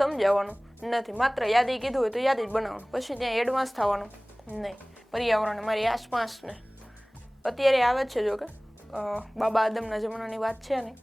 સમજાવવાનું નથી. માત્ર યાદી કીધું હોય તો યાદી જ બનાવવાનું. પછી ત્યાં એડવાન્સ થવાનું. નહીં. પર્યાવરણ મારી આસપાસને. અત્યારે આવે છે જો કે બાબા આદમના જમાનાની વાત છે નહીં.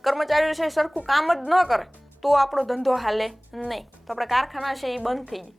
કર્મચારીઓ છે સરખું કામ જ ન કરે. તો આપણો ધંધો હાલે નહીં. તો આપણે કારખાના છે એ બંધ થઈ જાય.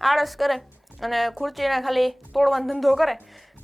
આળસ કરે અને ખુરચીના ખાલી તોડવાનો ધંધો કરે.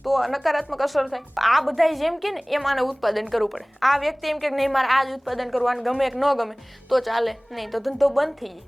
તો નકારાત્મક અસર થાય. આ બધા જેમ કે ને એમ આને ઉત્પાદન કરવું પડે. આ વ્યક્તિ એમ કે નહીં, મારે આ જ ઉત્પાદન કરવું આને ગમે કે ન ગમે, તો ચાલે. નહીં, તો ધંધો બંધ થઈ જાય.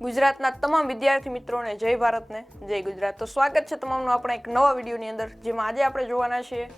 ગુજરાતના તમામ વિદ્યાર્થી મિત્રોને જય ભારતને, જય ગુજરાત. તો સ્વાગત છે તમામનું આપણા એક નવા વિડીયોની અંદર, જેમાં આજે આપણે જોવાના છીએ.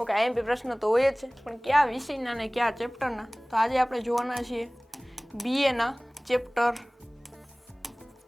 ઓકે, આઈએમપી પ્રશ્ન તો હોય જ છે, પણ કયા વિષયના ને કયા ચેપ્ટરના? તો આજે આપણે જોવાના છીએ બીએના ચેપ્ટર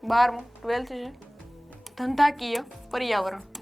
બારમું, ટ્વેલ્થ છે. ધંધાકીય પર્યાવરણ.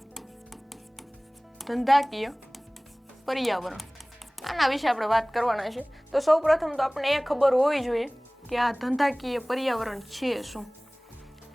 ધંધાકીય પર્યાવરણ. આના વિશે આપણે વાત કરવાના છે. તો સૌ પ્રથમ તો આપણે એ ખબર હોવી જોઈએ કે આ ધંધાકીય પર્યાવરણ છે શું.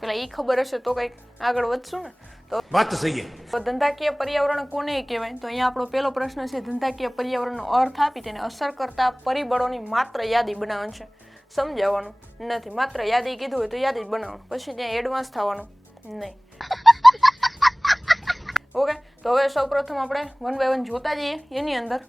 પેલા એ ખબર હશે તો કંઈક આગળ વધશું ને. તો વાત સહી ધંધાકીય પર્યાવરણ કોને કહેવાય? તો અહીંયા આપણો પહેલો પ્રશ્ન છે ધંધાકીય પર્યાવરણનો અર્થ આપી તેને અસર કરતા પરિબળોની માત્ર યાદી બનાવવાનું છે. સમજાવવાનું નથી. માત્ર યાદી કીધું હોય તો યાદી જ બનાવવાનું. પછી ત્યાં એડવાન્સ થવાનું નહીં. ઓકે તો હવે સૌપ્રથમ આપણે વન બાય વન જોતા જઈએ એની અંદર.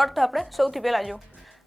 અર્થ આપણે સૌથી પહેલાં જો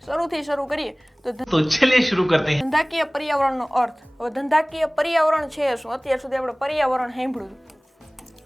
શરૂથી શરૂ કરીએ તો તો છેલ્લે શરૂ કરતે ધંધાકીય પર્યાવરણનો અર્થ. હવે ધંધાકીય પર્યાવરણ છે શું? અત્યાર સુધી આપણે પર્યાવરણ સાંભળ્યું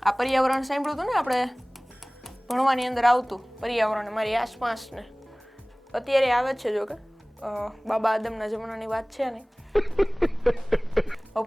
આ પર્યાવરણ સાંભળ્યું હતું ને આપણે? ભણવાની અંદર આવતું પર્યાવરણ મારી આસપાસને. અત્યારે આવે છે જો કે બાબા આદમના જમાનાની વાત છે નહીં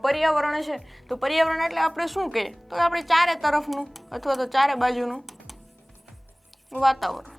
પર્યાવરણ છે. તો પર્યાવરણ એટલે આપણે શું કહીએ? તો આપણે ચારે તરફનું અથવા તો ચારે બાજુનું વાતાવરણ.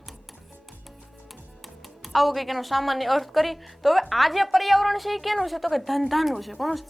આવો કંઈક એનો સામાન્ય અર્થ કરી તો હવે આ જે પર્યાવરણ છે એ કેનું છે? તો કે ધંધાનું છે. કોનું છે?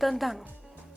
ધંધાનું.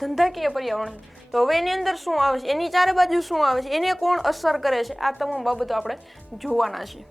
ધંધાકીય પર્યાવરણ છે. તો હવે એની અંદર શું આવે છે? એની ચારે બાજુ શું આવે છે? એને કોણ અસર કરે છે? આ તમામ બાબતો આપણે જોવાના છે.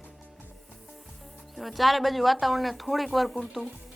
ચારે બાજુ વાતાવરણને થોડીક વાર પૂરતું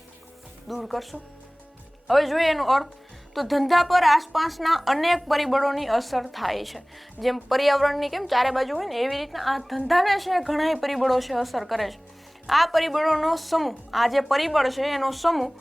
દૂર કરશું. હવે જોઈએ એનો અર્થ. તો ધંધા પર આસપાસના અનેક પરિબળોની અસર થાય છે. જેમ પર્યાવરણની કેમ ચારે બાજુ હોય ને, એવી રીતના આ ધંધાને છે ઘણા પરિબળો છે અસર કરે છે. આ પરિબળોનો સમૂહ, આ જે પરિબળ છે એનો સમૂહ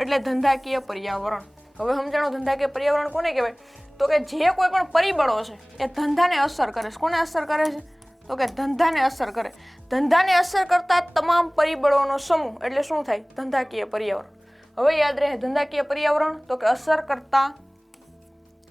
એટલે ધંધાકીય પર્યાવરણ. હવે સમજાણો ધંધાકીય પર્યાવરણ કોને કહેવાય? તો કે જે કોઈ પણ પરિબળો છે, એ ધંધાને અસર કરે છે. કોને અસર કરે છે? તો કે ધંધાને અસર કરે. ધંધાને અસર કરતા તમામ પરિબળોનો સમૂહ, એટલે શું થાય? ધંધાકીય પર્યાવરણ. હવે યાદ રહે ધંધાકીય પર્યાવરણ, તો કે અસર કરતા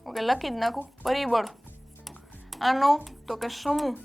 ઓકે લખી જ નાખું, પરિબળ. આનો, તો કે સમૂહ.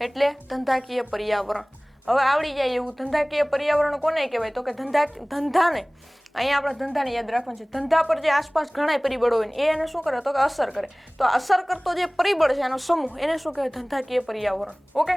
એટલે ધંધાકીય પર્યાવરણ. હવે આવડી જાય એવું. ધંધાકીય પર્યાવરણ કોને કહેવાય? તો કે ધંધા, ધંધાને. અહીંયા આપણે ધંધાને યાદ રાખવાનું છે. ધંધા પર જે આસપાસ ઘણા પરિબળો હોય એ એને શું કરે? તો કે અસર કરે. તો અસર કરતો જે પરિબળ છે એનો સમૂહ, એને શું કહેવાય? ધંધાકીય પર્યાવરણ. ઓકે?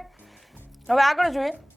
હવે આગળ જોઈએ.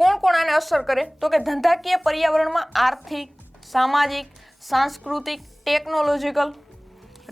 કોણ કોણ આને અસર કરે? તો કે ધંધાકીય પર્યાવરણમાં આર્થિક સામાજિક સાંસ્કૃતિક ટેકનોલોજીકલ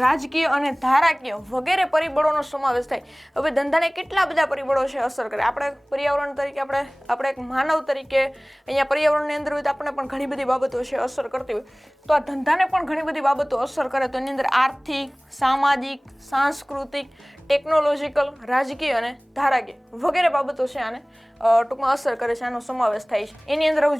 રાજકીય અને ધારાકીય વગેરે પરિબળોનો સમાવેશ થાય. હવે ધંધાને કેટલા બધા પરિબળો છે અસર કરે? આપણે પર્યાવરણ તરીકે આપણે આપણે એક માનવ તરીકે અહીંયા પર્યાવરણની અંદર આપણને પણ ઘણી બધી બાબતો છે અસર કરતી હોય. તો આ ધંધાને પણ ઘણી બધી બાબતો અસર કરે તો એની અંદર આર્થિક, સામાજિક, સાંસ્કૃતિક, ટેકનોલોજીકલ, રાજકીય અને ધારાકીય વગેરે બાબતો છે આને ટૂંકમાં અસર કરે છે, આનો સમાવેશ થાય છે. એની અંદર આવું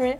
જોઈએ.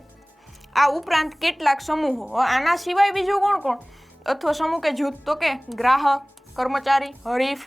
આ ઉપરાંત કેટલાક સમૂહો, આના સિવાય બીજું કોણ કોણ? અથવા સમૂહ કે જૂથ, તો કે ગ્રાહક, કર્મચારી, હરીફ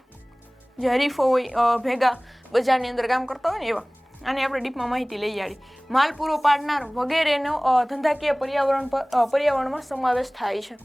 જે હરીફો હોય ભેગા બજારની અંદર કામ કરતા હોય ને એવા. આને આપણે ડીપમાં માહિતી લઈ આવી માલ પૂરો પાડનાર વગેરેનો ધંધાકીય પર્યાવરણ પર્યાવરણમાં સમાવેશ થાય છે.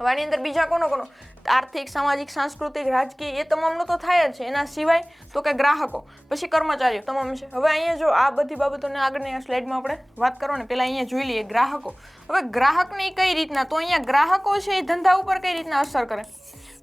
હવે અંદર બીજા કોનો કોનો? આર્થિક, સામાજિક, સાંસ્કૃતિક, રાજકીય, એ તમામનો તો થાય જ છે. એના સિવાય તો કે ગ્રાહકો, પછી કર્મચારીઓ તમામ છે. હવે અહીંયા જો આ બધી બાબતોને આગળની સ્લાઇડમાં આપણે વાત કરો ને પહેલાં અહીંયા જોઈ લઈએ ગ્રાહકો. હવે ગ્રાહકની કઈ રીતના? તો અહીંયા ગ્રાહકો છે એ ધંધા ઉપર કઈ રીતના અસર કરે?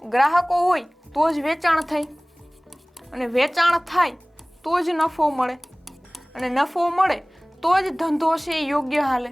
ગ્રાહકો હોય તો જ વેચાણ થાય. અને વેચાણ થાય તો જ નફો મળે. અને નફો મળે તો જ ધંધો છે એ યોગ્ય હાલે.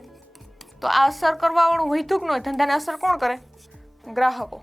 તો આ અસર કરવાવાળું વૈધુક ન હોય. ધંધાને અસર કોણ કરે? ગ્રાહકો.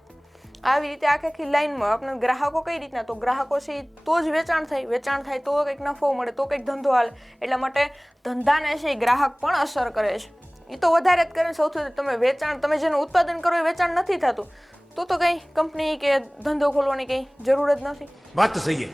આવી રીતે આખી આખી લાઈનમાં આપણે ગ્રાહકો કઈ રીતના? તો ગ્રાહકો છે તો જ વેચાણ થાય. વેચાણ થાય તો કંઈક નફો મળે તો કંઈક ધંધો હાલે. એટલા માટે ધંધાને છે એ ગ્રાહક પણ અસર કરે છે. એ તો વધારે જ કરે સૌથી તમે વેચાણ તમે જેનું ઉત્પાદન કરો એ વેચાણ નથી થતું. તો તો કંઈ કંપની કે ધંધો ખોલવાની કંઈ જરૂર જ નથી. વાત સહી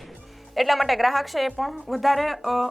એટલા માટે ગ્રાહક છે એ પણ વધારે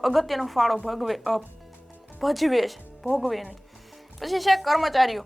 અગત્યનો ફાળો ભગવે ભજવે છે ભોગવે નહીં. પછી છે કર્મચારીઓ.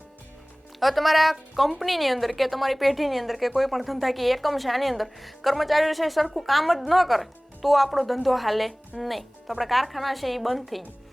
હવે તમારા કંપનીની અંદર કે તમારી પેઢીની અંદર કે કોઈ પણ ધંધાકીય એકમ છે આની અંદર, કર્મચારીઓ છે સરખું કામ જ ન કરે, તો આપણો ધંધો હાલે નહીં. તો આપણે કારખાના છે એ બંધ થઈ જાય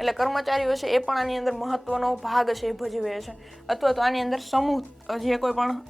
એટલે કર્મચારીઓ છે એ પણ આની અંદર મહત્વનો ભાગ છે એ ભજવે છે. અથવા તો આની અંદર સમૂહ, જે કોઈ પણ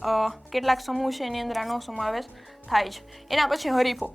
કેટલાક સમૂહ છે એની અંદર આનો સમાવેશ થાય છે. એના પછી હરીફો.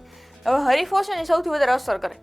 હવે હરીફો છે ને સૌથી વધારે અસર કરે.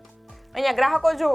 અહીંયા ગ્રાહકો જો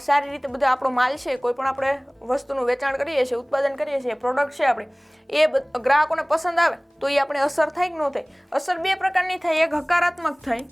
સારી રીતે બધા આપણો માલ છે, કોઈ પણ આપણે વસ્તુનું વેચાણ કરીએ છીએ, ઉત્પાદન કરીએ છીએ પ્રોડક્ટ છે આપણે, એ ગ્રાહકોને પસંદ આવે, તો એ આપણે અસર થાય કે ન થાય? અસર બે પ્રકારની થાય, એક હકારાત્મક થાય,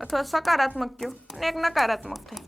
અથવા સકારાત્મક કયો, અને એક નકારાત્મક થાય.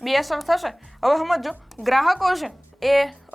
બે અસર થશે. હવે સમજો ગ્રાહકો છે, એ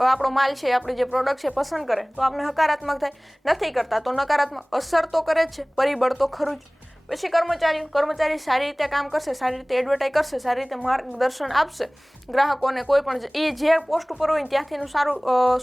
આપણો માલ છે, આપણી જે પ્રોડક્ટ છે પસંદ કરે, તો આપણે હકારાત્મક થાય. નથી કરતા, તો નકારાત્મક અસર તો કરે જ છે, પરિબળ તો ખરું જ. પછી કર્મચારી કર્મચારી સારી રીતે કામ કરશે સારી રીતે એડવર્ટાઇઝ કરશે સારી રીતે માર્ગદર્શન આપશે. ગ્રાહકોને કોઈ પણ એ જે પોસ્ટ ઉપર હોય ત્યાંથી એનું સારું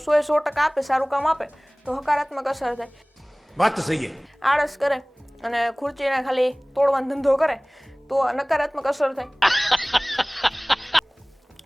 સોએ સો ટકા આપે સારું કામ આપે તો હકારાત્મક અસર થાય. વાત સહી આળસ કરે અને ખુરચીને ખાલી તોડવાનો ધંધો કરે તો નકારાત્મક અસર થાય.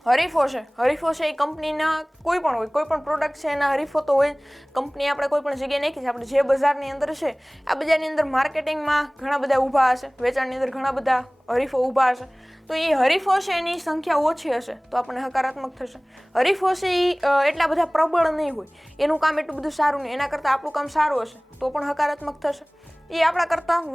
હરીફો છે. હરીફો છે એ કંપનીના કોઈ પણ હોય, કોઈ પણ પ્રોડક્ટ છે એના હરીફો તો હોય કંપની આપણે કોઈ પણ જગ્યાએ નાખી છે, આપણે જે બજારની અંદર છે, આ બજારની અંદર માર્કેટિંગમાં ઘણા બધા ઊભા હશે, વેચાણની અંદર ઘણા બધા હરીફો ઊભા હશે. તો એ હરીફો છે એની સંખ્યા ઓછી હશે, તો આપણને હકારાત્મક થશે. હરીફો છે એ એટલા બધા પ્રબળ નહીં હોય. એનું કામ એટલું બધું સારું નહીં, એના કરતાં આપણું કામ સારું હશે, તો પણ હકારાત્મક થશે. એ આપણા કરતાં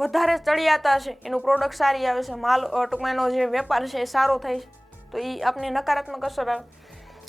વધારે ચડિયાતા છે, એનું પ્રોડક્ટ સારી આવે છે, માલ ટૂંકમાં એનો જે વેપાર છે એ સારો થાય છે. તો એ આપને નકારાત્મક અસર આવે.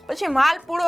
પછી માલ પૂરો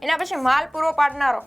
એના પછી માલ પૂરો પાડનારો.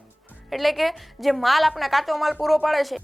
એટલે કે જે માલ આપણે કાચો માલ પૂરો પાડે છે,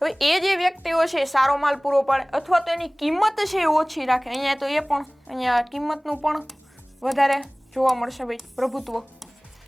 હવે એ જે વ્યક્તિઓ છે સારો માલ પૂરો પાડે, અથવા તો એની કિંમત છે એ ઓછી રાખે. અહીંયા તો એ પણ, અહીંયા કિંમતનું પણ વધારે જોવા મળશે ભાઈ, પ્રભુત્વ.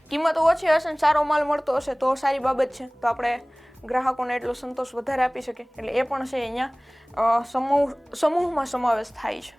કિંમત ઓછી હશે ને સારો માલ મળતો હશે તો સારી બાબત છે. તો આપણે ગ્રાહકોને એટલો સંતોષ વધારે આપી શકીએ. એટલે એ પણ છે અહીંયા સમૂહ, સમૂહમાં સમાવેશ થાય છે.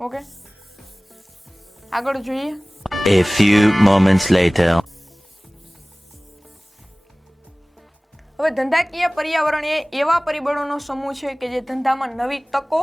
ઓકે. આગળ જોઈએ. A few moments later. હવે ધંધાકીય પર્યાવરણ એ એવા પરિબળોનો સમૂહ છે કે જે ધંધામાં નવી તકો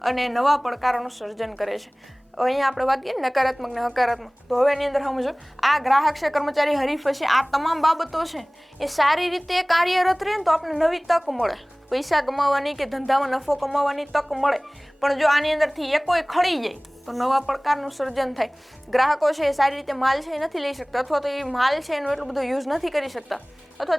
અને નવા પડકારોનું સર્જન કરે છે. અહીંયા આપણે વાત કરીએ નકારાત્મક ને હકારાત્મક. તો હવે એની અંદર સમજો આ ગ્રાહક છે કર્મચારી હરીફ છે આ તમામ બાબતો છે એ સારી રીતે કાર્યરત રહે ને તો આપણને નવી તક મળે. પૈસા કમાવાની કે ધંધામાં નફો કમાવાની તક મળે. પણ જો આની અંદરથી એકોય ખડી જાય, તો નવા પડકારનું સર્જન થાય. ગ્રાહકો છે એ સારી રીતે માલ છે એ નથી લઈ શકતા, અથવા તો એ માલ છે એનો એટલું બધો યુઝ નથી કરી શકતા, અથવા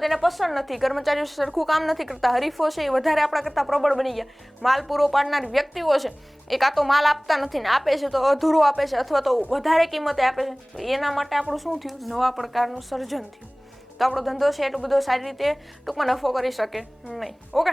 તેને પસંદ નથી, કર્મચારીઓ સરખું કામ નથી કરતા, હરીફો છે એ વધારે આપણા કરતાં પ્રબળ બની ગયા. માલ પૂરો પાડનાર વ્યક્તિઓ છે એ કાં તો માલ આપતા નથી ને આપે છે તો અધૂરો આપે છે, અથવા તો વધારે કિંમતે આપે છે, તો એના માટે આપણું શું થયું? નવા પ્રકારનું સર્જન થયું. તો આપણો ધંધો છે એટલો બધો સારી રીતે ટૂંકમાં નફો કરી શકે નહીં. ઓકે?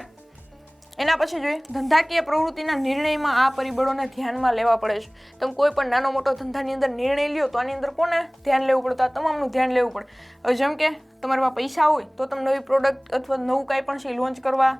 એના પછી જોઈએ, ધંધાકીય પ્રવૃત્તિના નિર્ણયમાં આ પરિબળોને ધ્યાનમાં લેવા પડે છે. તમે કોઈ પણ નાનો મોટો ધંધાની અંદર નિર્ણય લ્યો, તો આની અંદર કોને ધ્યાન લેવું પડે? તો આ તમામનું ધ્યાન લેવું પડે. હવે જેમ કે તમારા પાસે હોય, તો તમે નવી પ્રોડક્ટ અથવા નવું કાંઈ પણ છે લોન્ચ કરવા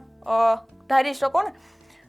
ધારી શકો ને?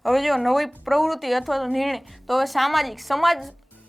હવે જો નવી પ્રવૃત્તિ અથવા તો નિર્ણય, તો હવે સામાજિક સમાજ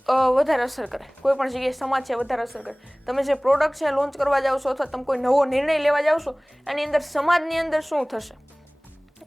વધારે અસર કરે. કોઈ પણ જગ્યાએ સમાજ છે વધારે અસર કરે. તમે જે પ્રોડક્ટ છે લોન્ચ કરવા જાઓ છો અથવા તમે કોઈ નવો નિર્ણય લેવા જાઓ છો એની અંદર સમાજની અંદર શું થશે?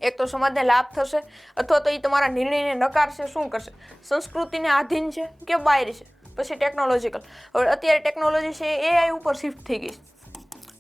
એક તો સમાજને લાભ થશે અથવા તો એ તમારા નિર્ણયને નકારશે શું કરશે? સંસ્કૃતિને આધીન છે કે બહાર છે? પછી ટેકનોલોજીકલ હવે અત્યારે ટેકનોલોજી છે એ એઆઈ ઉપર શિફ્ટ થઈ ગઈ છે.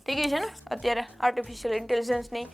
થઈ ગઈ છે ને? અત્યારે આર્ટિફિશિયલ ઇન્ટેલિજન્સની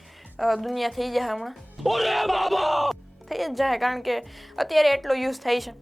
દુનિયા થઈ જાય હમણાં. થઈ જ જાય કારણ કે અત્યારે એટલો યુઝ થાય છે.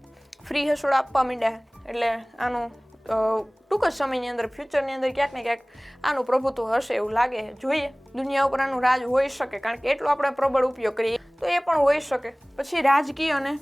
ફ્રી હસોડ આપવા માંડ્યા એટલે આનું ટૂંક જ સમયની અંદર ફ્યુચરની અંદર ક્યાંક ને ક્યાંક આનું પ્રભુત્વ હશે એવું લાગે. જોઈએ, દુનિયા ઉપર આનું રાજ હોઈ શકે, કારણ કે એટલો આપણે પ્રબળ ઉપયોગ કરીએ, તો એ પણ હોઈ શકે. પછી રાજકીય અને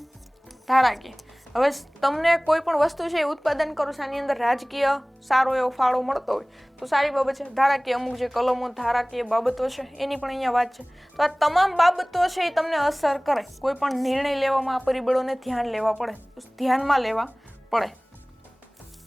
ધારાકીય. હવે તમને કોઈ પણ વસ્તુ છે એ ઉત્પાદન કરો છો આની અંદર રાજકીય સારો એવો ફાળો મળતો હોય, તો સારી બાબત છે. ધારાકીય અમુક જે કલમો, ધારાકીય બાબતો છે, એની પણ અહીંયા વાત છે. તો આ તમામ બાબતો છે એ તમને અસર કરે. કોઈ પણ નિર્ણય લેવામાં આ પરિબળોને ધ્યાન લેવા પડે. ધ્યાનમાં લેવા પડે.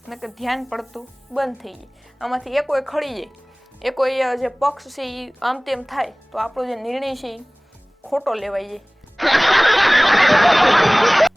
નકર ધ્યાન પડતું બંધ થઈ જાય. આમાંથી એ કોઈ ખડી જાય. એ કોઈ જે પક્ષ છે એ આમ તેમ થાય, તો આપણો જે નિર્ણય છે એ ખોટો લેવાઈ જાય.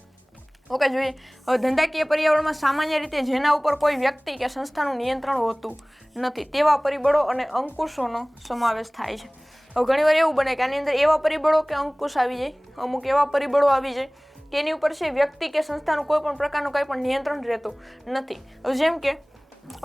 ઓકે, જોઈએ. હવે ધંધાકીય પર્યાવરણમાં સામાન્ય રીતે જેના ઉપર કોઈ વ્યક્તિ કે સંસ્થાનું નિયંત્રણ હોતું નથી, તેવા પરિબળો અને અંકુશોનો સમાવેશ થાય છે. હવે ઘણીવાર એવું બને કે આની અંદર એવા પરિબળો કે અંકુશ આવી જાય. અમુક એવા પરિબળો આવી જાય કે એની ઉપર છે વ્યક્તિ કે સંસ્થાનું કોઈ પણ પ્રકારનું કંઈ પણ નિયંત્રણ રહેતું નથી. જેમ કે,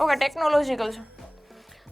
ઓકે ટેકનોલોજીકલ છે.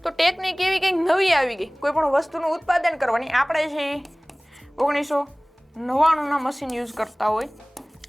તો ટેકનિક એવી કંઈક નવી આવી ગઈ. કોઈ પણ વસ્તુનું ઉત્પાદન કરવાની. આપણે છે ઓગણીસો નવ્વાણુંના મશીન યુઝ કરતા હોય,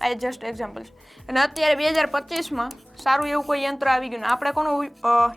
આ એ જસ્ટ એક્ઝામ્પલ છે. અને અત્યારે બે હજાર પચીસમાં સારું એવું કોઈ યંત્ર આવી ગયું ને, આપણે કોનો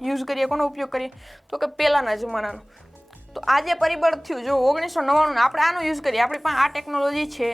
યુઝ કરીએ, કોનો ઉપયોગ કરીએ? તો કે પહેલાંના જમાનાનો. તો આ જે પરિબળ થયું, જો ઓગણીસો નવ્વાણું આપણે આનો યુઝ કરીએ, આપણી પાસે આ ટેકનોલોજી છે.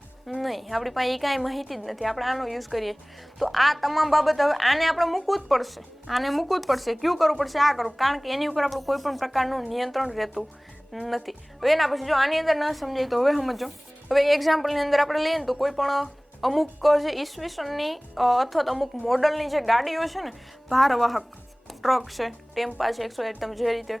નહીં, આપણી પાસે એ કાંઈ માહિતી જ નથી, આપણે આનો યુઝ કરીએ. તો આ તમામ બાબત હવે આને આપણે મૂકવું જ પડશે. આને મૂકવું જ પડશે. ક્યું કરવું પડશે? આ કરવું. કારણ કે એની ઉપર આપણું કોઈ પણ પ્રકારનું નિયંત્રણ રહેતું નથી. હવે એના પછી જો આની અંદર ન સમજાય તો હવે સમજો. હવે એક્ઝામ્પલની અંદર આપણે લઈએ ને તો કોઈ પણ અમુક જે ઈસવીસનની અથવા તો અમુક મોડલની જે ગાડીઓ છે ને, ભારવાહક ટ્રક છે, ટેમ્પા છે, એકસો તમે જે રીતે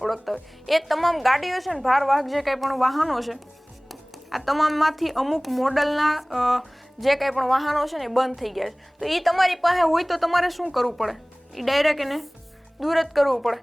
ઓળખતા હોય. એ તમામ ગાડીઓ છે ને, ભારવાહક જે કંઈ પણ વાહનો છે આ તમામમાંથી અમુક મોડલના જે કંઈ પણ વાહનો છે ને બંધ થઈ ગયા છે. તો એ તમારી પાસે હોય તો તમારે શું કરવું પડે? એ ડાયરેક્ટ એને દૂર જ કરવું પડે.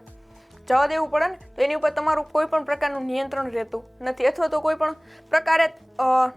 જવા દેવું પડે ને, તો એની ઉપર તમારું કોઈ પણ પ્રકારનું નિયંત્રણ રહેતું નથી. અથવા તો કોઈ પણ પ્રકારે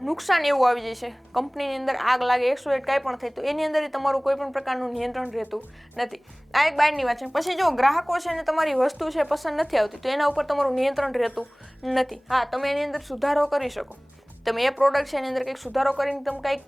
નુકસાન એવું આવી જાય છે કંપનીની અંદર આગ લાગે એકસો એક કાંઈ પણ થાય, તો એની અંદર તમારું કોઈ પણ પ્રકારનું નિયંત્રણ રહેતું નથી. આ એક બહારની વાત છે. પછી જો ગ્રાહકો છે ને તમારી વસ્તુ છે પસંદ નથી આવતી, તો એના ઉપર તમારું નિયંત્રણ રહેતું નથી. હા, તમે એની અંદર સુધારો કરી શકો. તમે એ પ્રોડક્ટ છે એની અંદર કંઈક સુધારો કરીને તમે કંઈક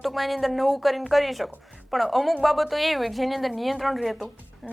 ટૂંકમાં એની અંદર નવું કરીને કરી શકો. પણ અમુક બાબતો એવી હોય જેની અંદર નિયંત્રણ રહેતું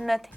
નથી.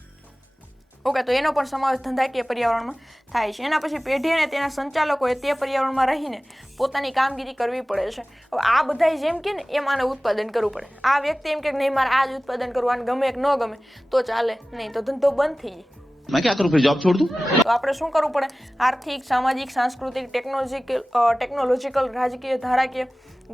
ઓકે, તો એનો પણ સમાવેશ ધંધાકીય પર્યાવરણમાં થાય છે. એના પછી પેઢી અને તેના સંચાલકોએ તે પર્યાવરણમાં રહીને પોતાની કામગીરી કરવી પડે છે. હવે આ બધા જેમ કે ને એમ આને ઉત્પાદન કરવું પડે. આ વ્યક્તિ એમ કે નહીં, મારે આ જ ઉત્પાદન કરવું આને ગમે કે ન ગમે, તો ચાલે. નહીં, તો ધંધો બંધ થઈ જાય. મેં ક્યાં કરું? જોબ છોડ દઉં? તો આપણે શું કરવું પડે? આર્થિક, સામાજિક, સાંસ્કૃતિક ટેકનોલોજીકલ ટેકનોલોજીકલ રાજકીય, ધારાકીય,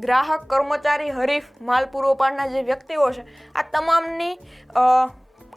ગ્રાહક, કર્મચારી, હરીફ, માલ પૂરો પાડનાર જે વ્યક્તિઓ છે, આ તમામની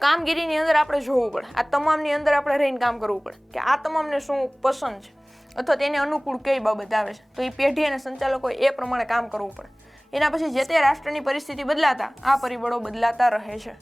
કામગીરીની અંદર આપણે જોવું પડે. આ તમામની અંદર આપણે રહીને કામ કરવું પડે. કે આ તમામને શું પસંદ છે? અથવા તેને અનુકૂળ કઈ બાબત આવે છે? તો એ પેઢી અને સંચાલકો એ પ્રમાણે કામ કરવું પડે. એના પછી જે તે રાષ્ટ્રની પરિસ્થિતિ બદલાતા, આ પરિબળો બદલાતા રહે છે.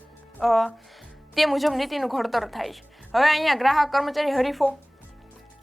તે મુજબ નીતિનું ઘડતર થાય છે. હવે અહીંયા ગ્રાહક કર્મચારી હરીફો.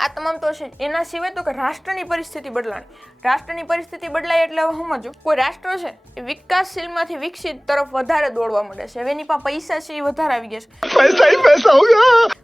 આ તમામ તો છે એના સિવાય તો કે રાષ્ટ્રની પરિસ્થિતિ બદલાણી. રાષ્ટ્રની પરિસ્થિતિ બદલાય એટલે હવે સમજો કોઈ રાષ્ટ્ર છે એ વિકાસશીલમાંથી વિકસિત તરફ વધારે દોડવા માંડે છે. હવે એની પાસે પૈસા છે એ વધારે આવી ગયા છે. પૈસા પૈસા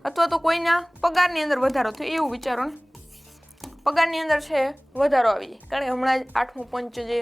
અથવા તો કોઈના પગારની અંદર વધારો થયો એવું વિચારો ને. પગારની અંદર છે વધારો આવી જાય કારણ કે હમણાં જ આઠમું પંચ જે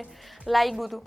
લાગ્યું હતું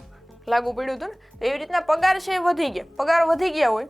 લાગુ પડ્યું હતું ને એવી રીતના પગાર છે એ વધી ગયા. પગાર વધી ગયા હોય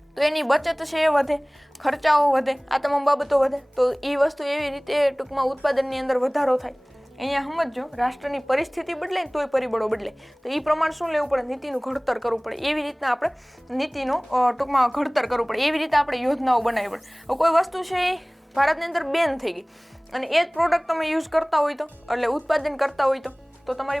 તો એની બચત છે એ વધે. ખર્ચાઓ વધે આ તમામ બાબતો વધે, તો એ વસ્તુ એવી રીતે ટૂંકમાં ઉત્પાદનની અંદર વધારો થાય. અહીંયા સમજો રાષ્ટ્રની પરિસ્થિતિ બદલે તોય પરિબળો બદલે. તો એ પ્રમાણે શું લેવું પડે? નીતિનું ઘડતર કરવું પડે. એવી રીતના આપણે નીતિનું ટૂંકમાં ઘડતર કરવું પડે. એવી રીતે આપણે યોજનાઓ બનાવવી પડે. કોઈ વસ્તુ છે એ ભારતની અંદર બેન થઈ ગઈ. અને એ જ પ્રોડક્ટ તમે યુઝ કરતા હોય તો, એટલે ઉત્પાદન કરતા હોય તો તો તમારે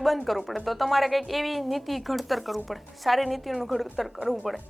બંધ કરવું પડે. તો તમારે કંઈક એવી નીતિ ઘડતર કરવું પડે. સારી નીતિનું ઘડતર કરવું પડે.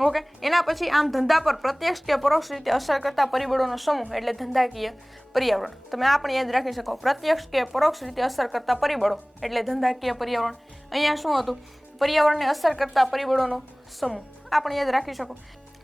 ઓકે? એના પછી આમ ધંધા પર પ્રત્યક્ષ કે પરોક્ષ રીતે અસર કરતા પરિબળોનો સમૂહ એટલે ધંધાકીય પર્યાવરણ. તમે આ પણ યાદ રાખી શકો. પ્રત્યક્ષ કે પરોક્ષ રીતે અસર કરતા પરિબળો એટલે ધંધાકીય પર્યાવરણ. અહીંયા શું હતું? પર્યાવરણને અસર કરતા પરિબળોનો સમૂહ. આ પણ યાદ રાખી શકો.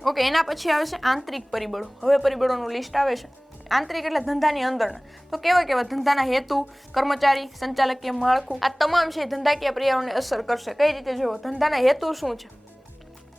ઓકે, એના પછી આવે છે આંતરિક પરિબળો. હવે પરિબળોનું લિસ્ટ આવે છે. આંતરિક એટલે ધંધાની અંદરના. તો કેવા કેવા? ધંધાના હેતુ, કર્મચારી સંચાલકીય માળખું. આ તમામ છે ધંધાકીય પર્યાવરણને અસર કરશે. કઈ રીતે? જુઓ, ધંધાના હેતુ શું છે?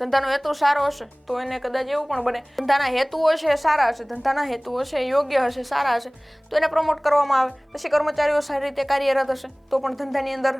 ધંધાનો હેતુ સારો હશે, તો એને કદાચ એવું પણ બને. ધંધાના હેતુઓ છે સારા હશે, ધંધાના હેતુઓ છે યોગ્ય હશે, સારા હશે, તો એને પ્રમોટ કરવામાં આવે. પછી કર્મચારીઓ સારી રીતે કાર્યરત હશે, તો પણ ધંધાની અંદર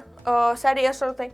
સારી અસર થઈ.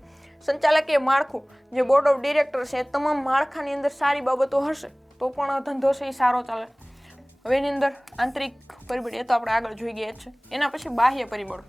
સંચાલકીય માળખું, જે બોર્ડ ઓફ ડિરેક્ટર છે, એ તમામ માળખાની અંદર સારી બાબતો હશે, તો પણ ધંધો છે એ સારો ચાલે. હવે એની અંદર આંતરિક પરિબળ, એ તો આપણે આગળ જોઈ ગયા છે. એના પછી બાહ્ય પરિબળો.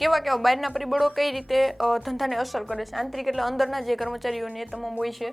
કેવા કેવા બહારના પરિબળો કઈ રીતે ધંધાને અસર કરે છે? આંતરિક એટલે અંદરના જે કર્મચારીઓને એ તમામ હોય છે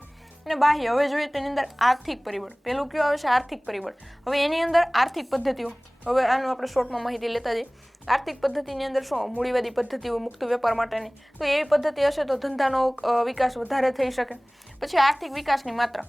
અને બાહ્ય, હવે જોઈએ તો એની અંદર આર્થિક પરિબળ. પહેલું કયું આવે છે આર્થિક પરિબળ. હવે એની અંદર આર્થિક પદ્ધતિઓ. હવે આનું આપણે શોર્ટમાં માહિતી લેતા જઈએ. આર્થિક પદ્ધતિની અંદર શું? મૂડીવાદી પદ્ધતિઓ, મુક્ત વેપાર માટેની. તો એવી પદ્ધતિ હશે તો ધંધાનો વિકાસ વધારે થઈ શકે. પછી આર્થિક વિકાસની માત્રા.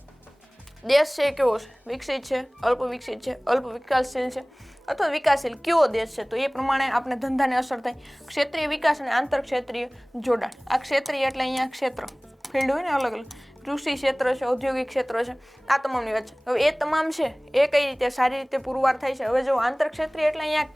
દેશ છે કેવો છે? વિકસિત છે, અલ્પ વિકસિત છે, અલ્પ વિકાસશીલ છે, અથવા વિકાસશીલ કેવો દેશ છે? તો એ પ્રમાણે આપણે ધંધાને અસર થાય. ક્ષેત્રીય વિકાસ અને આંતર ક્ષેત્રીય જોડાણ. આ ક્ષેત્રીય એટલે અહીંયા ક્ષેત્ર. ફિલ્ડ હોય ને અલગ અલગ કૃષિ ક્ષેત્ર છે, ઔદ્યોગિક ક્ષેત્ર છે, આ તમામની વાત છે. હવે એ તમામ છે, એ કઈ રીતે સારી રીતે પુરવાર થાય છે? હવે જો આંતર ક્ષેત્રીય એટલે અહીંયા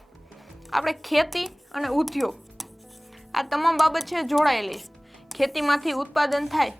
આપણે ખેતી અને ઉદ્યોગ, આ તમામ બાબત છે જોડાયેલી. ખેતીમાંથી ઉત્પાદન થાય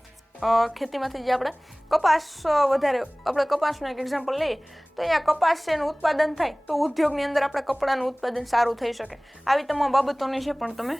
ખેતીમાંથી જે આપણે કપાસ વધારે, આપણે કપાસનું એક એક્ઝામ્પલ લઈએ, તો અહીંયા કપાસ છે એનું ઉત્પાદન થાય, તો ઉદ્યોગની અંદર આપણે કપડાનું ઉત્પાદન સારું થઈ શકે. આવી તમામ બાબતોની છે પણ તમે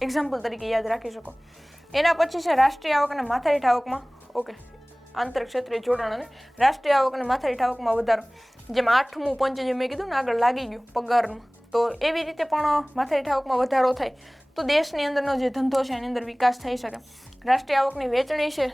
એક્ઝામ્પલ તરીકે યાદ રાખી શકો. એના પછી છે રાષ્ટ્રીય આવક અને માથાદીઠ આવકમાં ઓકે. આંતર ક્ષેત્રીય જોડાણ અને રાષ્ટ્રીય આવક અને માથાદીઠ આવકમાં વધારો. જેમ આઠમું પંચ જે મેં કીધું ને આગળ લાગી ગયું પગારનું. તો એવી રીતે પણ માથાદીઠ આવકમાં વધારો થાય. તો દેશની અંદરનો જે ધંધો છે એની અંદર વિકાસ થઈ શકે. રાષ્ટ્રીય આવકની વેચણી છે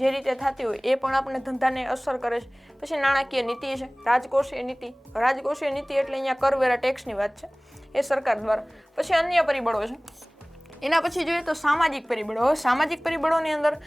જે રીતે થતી હોય એ પણ આપણે ધંધાને અસર કરે છે. પછી નાણાકીય નીતિ છે, રાજકોષીય નીતિ. રાજકોષીય નીતિ એટલે અહીંયા કરવેરા ટેક્સની વાત છે, એ સરકાર દ્વારા. પછી અન્ય પરિબળો છે. એના પછી જોઈએ તો સામાજિક પરિબળો. હવે સામાજિક પરિબળોની અંદર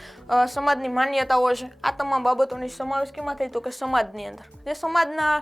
સમાજની માન્યતાઓ છે. આ તમામ બાબતોની સમાવેશ કેમાં થાય તો કે સમાજની અંદર. જે સમાજના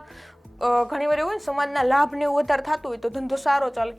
ઘણીવાર એવું હોય ને, સમાજના લાભને વધારે થતું હોય તો ધંધો સારો ચાલે.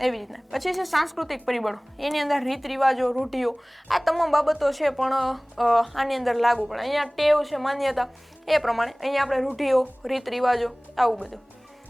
એવી રીતના. પછી છે સાંસ્કૃતિક પરિબળો. એની અંદર રીત રિવાજો, રૂઢિઓ, આ તમામ બાબતો છે પણ આની અંદર લાગુ પડે. અહીંયા ટેવ છે માન્યતા. એ પ્રમાણે અહીંયા આપણે રૂઢિઓ, રીત રિવાજો, આવું બધું.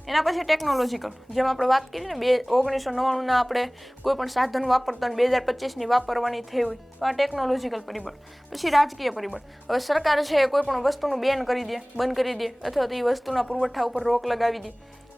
એના પછી ટેકનોલોજીકલ જેમ આપણે વાત કરીને બે, ઓગણીસો નવ્વાણુંના આપણે કોઈ પણ સાધન વાપરતા બે હજાર પચીસની વાપરવાની થઈ હોય, તો આ ટેકનોલોજીકલ પરિબળ. પછી રાજકીય પરિબળ. હવે સરકાર છે એ કોઈ પણ વસ્તુનું બેન કરી દે, બંધ કરી દે, અથવા તો એ વસ્તુના પુરવઠા ઉપર રોક લગાવી દે,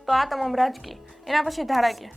તો આ તમામ રાજકીય. એના પછી ધારાકીય.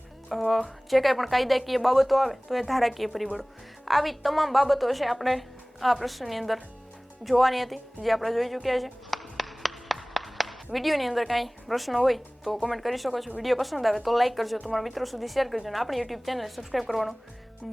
જે કાંઈ પણ કાયદાકીય બાબતો આવે, તો એ ધારાકીય પરિબળો. આવી તમામ બાબતો છે આપણે આ પ્રશ્નની અંદર જોવાની હતી, જે આપણે જોઈ ચૂક્યા છે. વિડીયોની અંદર કાંઈ પ્રશ્ન હોય તો કમેન્ટ કરી શકો છો. વીડિયો પસંદ આવે તો લાઈક કરજો. તમારા મિત્રો સુધી શેર કરજો અને આપણી યુટ્યુબ ચેનલ સબસ્ક્રાઈબ કરવાનું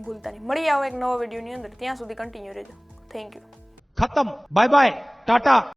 ભૂલતા નહીં. મળી આવો એક નવા વિડીયોની અંદર. ત્યાં સુધી કન્ટિન્યુ રહેજો. થેન્ક યુ ખતમ. Bye bye tata